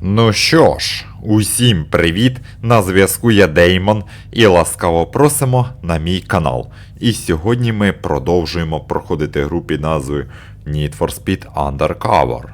Ну що ж, усім привіт! На зв'язку я Деймон і ласкаво просимо на мій канал. І сьогодні ми продовжуємо проходити гру під назвою Need for Speed Undercover.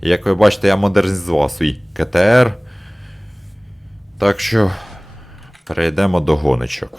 Як ви бачите, я модернізував свій КТР. Так що перейдемо до гоночок.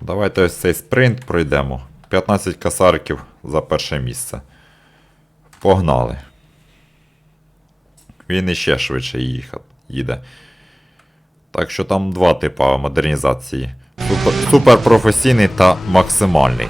Давайте ось цей спринт пройдемо. 15 касарків за перше місце. Погнали. Він іще швидше їхав, їде. Так що там два типи модернізації. Супер, суперпрофесійний та максимальний.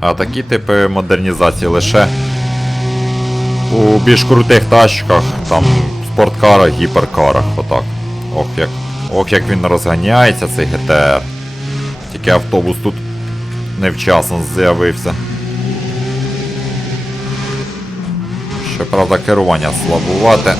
А такі типи модернізації лише у більш крутих тачках, там спорткарах, гіперкарах. Отак. Ох, як, ох, як він розганяється, цей ГТР. Тільки автобус тут невчасно з'явився. Щоправда, керування слабувате.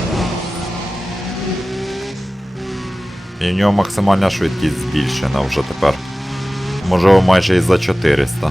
І в нього максимальна швидкість збільшена вже тепер. Можливо, майже і за 400.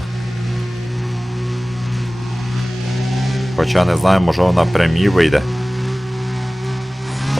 Хоча не знаю, може вона прямі вийде.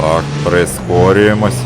Так, прискорюємось.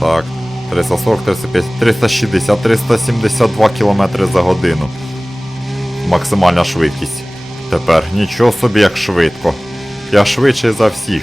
Так, 340, 350, 360, 372 км за годину. Максимальна швидкість. Тепер нічого собі як швидко. Я швидший за всіх.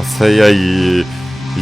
Оце я і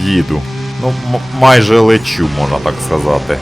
їду. Ну, майже лечу, можна так сказати.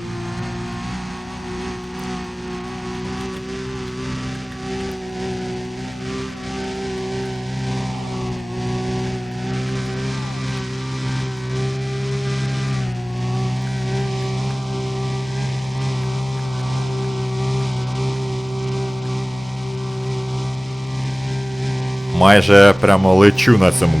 Майже прямо лечу на цьому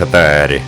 ГТРі.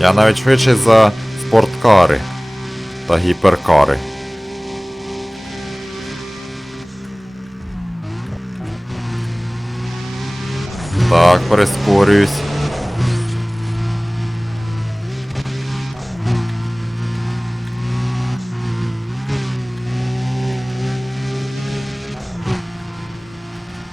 Я навіть швидший за спорткари та гіперкари. Так, прискорююсь.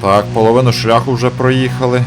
Так, половину шляху вже проїхали.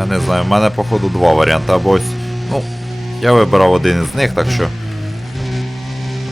Я не знаю, в мене походу два варіанти. Або ось. Ну, я вибирав один із них, так що.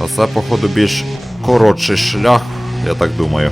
Оце, походу, більш коротший шлях, я так думаю.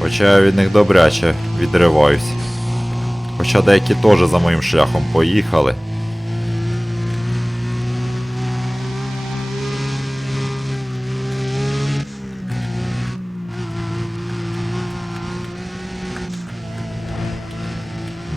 Хоча я від них добряче відриваюсь. Хоча деякі теж за моїм шляхом поїхали.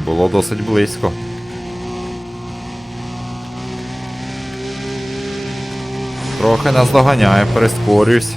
Було досить близько. Трохи нас доганяє, прискорюсь.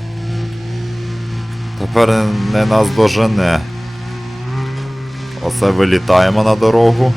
Тепер не нас дожене. Оце вилітаємо на дорогу.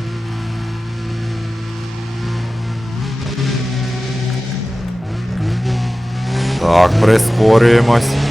Так, прискорюємось.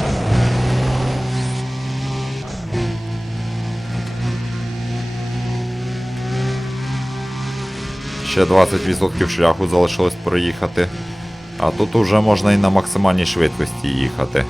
Ще 20% шляху залишилось проїхати. А тут уже можна і на максимальній швидкості їхати.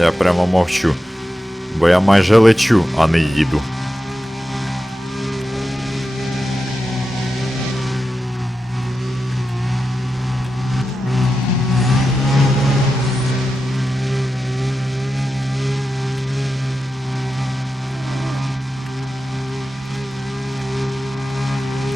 Я прямо мовчу. Бо я майже лечу, а не їду.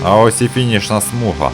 А ось і фінішна смуга.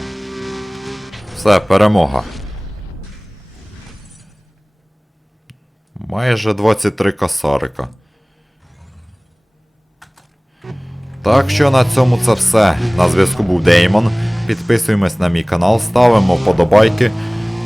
Все, перемога. Майже 23 косарика. Так що на цьому це все. На зв'язку був Деймон. Підписуємось на мій канал, ставимо вподобайки,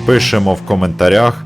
пишемо в коментарях.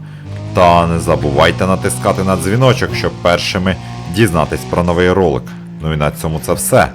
Та не забувайте натискати на дзвіночок, щоб першими дізнатись про новий ролик. Ну і на цьому це все.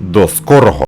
До скорого!